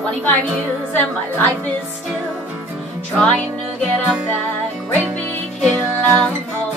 Twenty-five years and my life is still trying to get up that great big hill of hope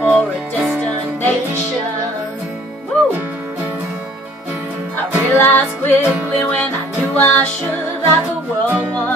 for a destination. Woo! I realized quickly when I knew I should that the world was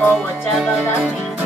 or whatever that means.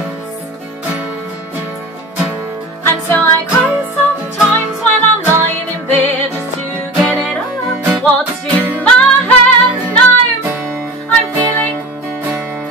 And so I cry sometimes when I'm lying in bed just to get it out. What's in my head now? I'm feeling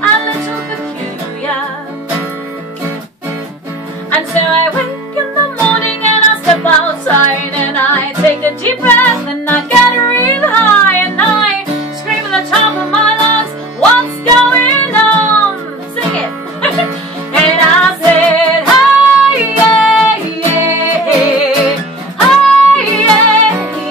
a little peculiar. And so I wake in the morning and I step outside and I take a deep breath and I get real high and I scream at the top.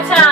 Motown.